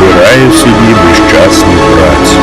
той збирає собі безчасну працю.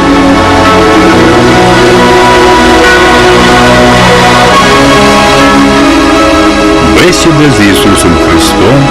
Бесіда з Ісусом Христом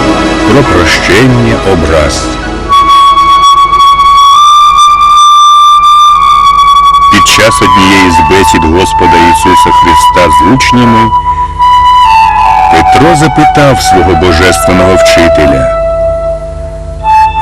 про прощення образ. Під час однієї з бесід Господа Ісуса Христа з учнями Петро запитав свого божественного вчителя.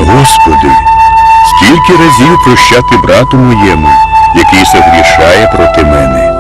Господи, скільки разів прощати брату моєму, який согрішає проти мене?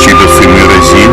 Чи до семи разів?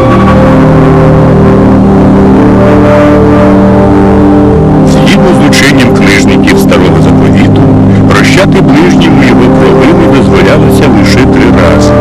Згідно з ученням книжників Старого Заповіту, прощати ближньому його провини дозволялося лише три рази.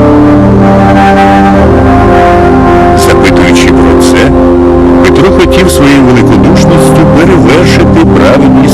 Запитуючи про це, Петро хотів своєю великодушністю перевершити праведність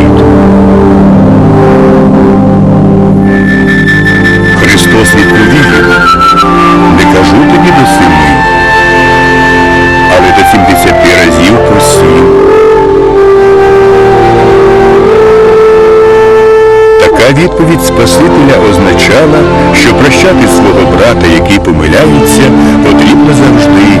відповідь Спасителя означала, що прощати свого брата, який помиляється, потрібно завжди,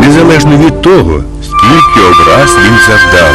незалежно від того, скільки образ він завдав.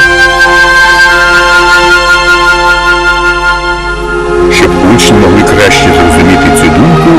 Щоб учні могли краще зрозуміти цю думку,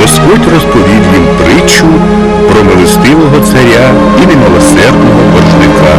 Господь розповів їм притчу про милостивого царя і немилосердного боржника.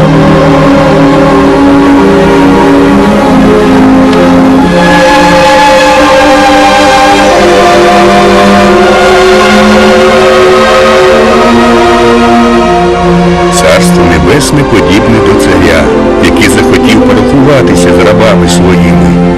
Порахуватися з рабами своїми.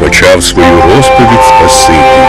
Почав свою розповідь Спаситель.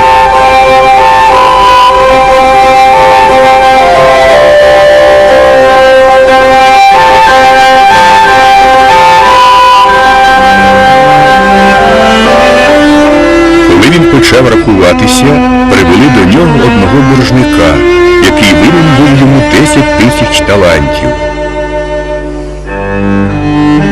Коли він почав рахуватися, привели до нього одного боржника, який винен йому 10 тисяч талантів.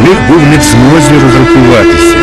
Боржник був не в змозі розрахуватися.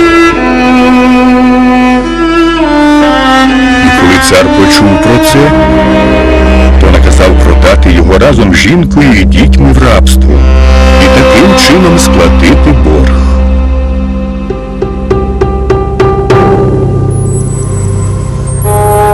І коли цар почув про це, то наказав продати його разом з жінкою і дітьми в рабство і таким чином сплатити борг.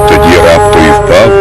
Тоді раб впав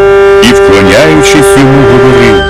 і, вклоняючись йому, говорив,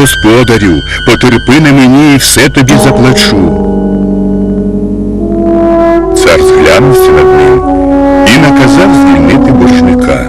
Господарю, потерпи на мені і все тобі заплачу. Цар зглянувся над ним і наказав звільнити боржника.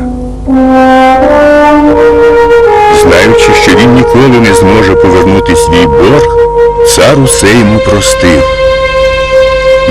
Знаючи, що він ніколи не зможе повернути свій борг, цар усе йому простив.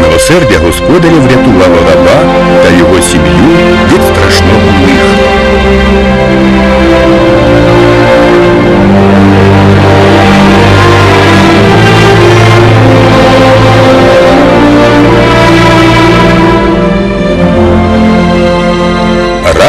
Милосердя господаря врятувало раба та його сім'ю від страшного лиха.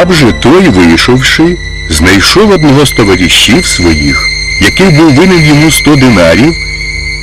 Раб же той, вийшовши, знайшов одного з товаришів своїх, який був винен йому сто динарів,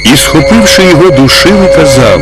і, схопивши його, душив і казав,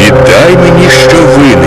Віддай мені, що винен.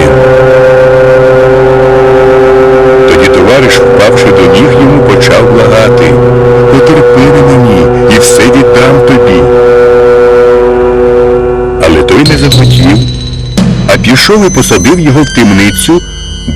Пішов і посадив його в темницю,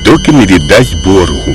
доки не віддасть боргу.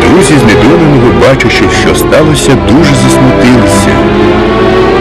Друзі знедоленого, бачачи, що сталося, дуже засмутилися.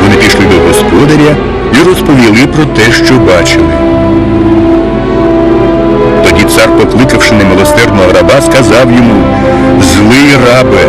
Вони пішли до господаря і розповіли про те, що бачили. Тоді цар, покликавши немилосердного раба, сказав йому, злий рабе,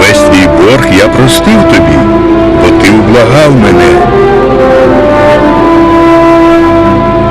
весь твій борг я простив тобі, благав мене.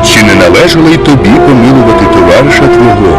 Чи не належало й тобі помилувати товариша твого,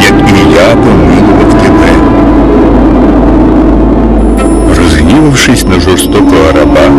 як і я помилував тебе? Розгнівавшись на жорстокого раба,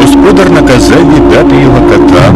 господар наказав віддати його катам,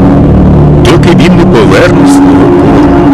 доки він не поверне свого боргу.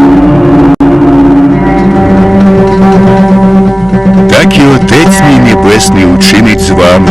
Так і Отець мій Небесний учинить з вами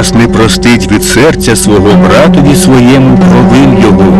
вас не простить від серця свого братові своєму провин його,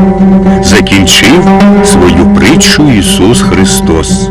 закінчив свою притчу Ісус Христос.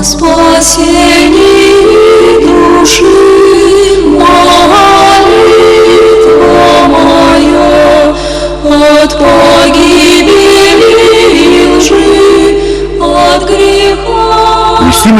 О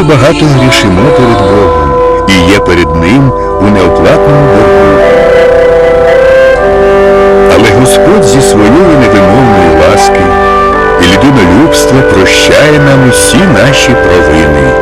багато грішимо перед Богом і є перед Ним у неоплатному боргу. Але Господь зі своєї невимовної ласки і людинолюбства прощає нам усі наші провини.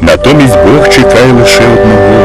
Натомість Бог чекає лише одного,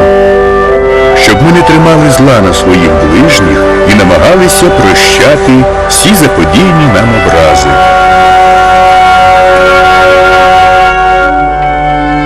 тримали зла на своїх ближніх і намагалися прощати всі заподійні нам образи.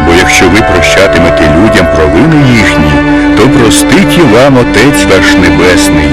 Бо якщо ви прощатимете людям провини їхні, то простить і вам Отець ваш Небесний.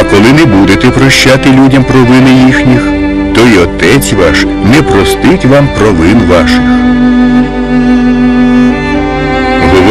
А коли не будете прощати людям провини їхніх, то й Отець ваш не простить вам провин ваших.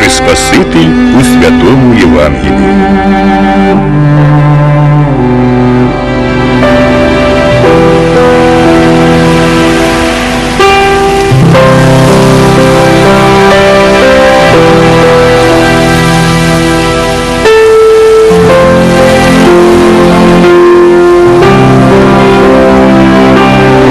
Говорить Спаситель у Святому Євангелії.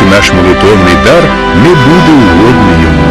Інакше наш молитовний дар не буде угодний йому.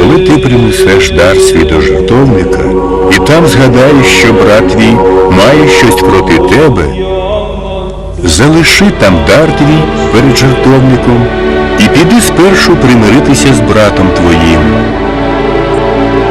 Коли ти принесеш дар свій до жертовника, і там згадаєш, що брат твій має щось проти тебе, залиши там дар твій перед жертовником і піди спершу примиритися з братом твоїм.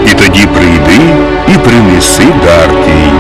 І тоді прийди і принеси дар твій.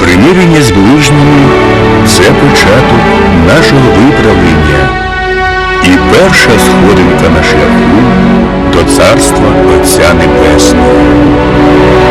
Примирення з ближніми це початок нашого виправлення перша сходинка на шляху до царства Отця Небесного.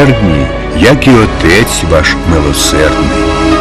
Милосердні, як і Отець ваш милосердний.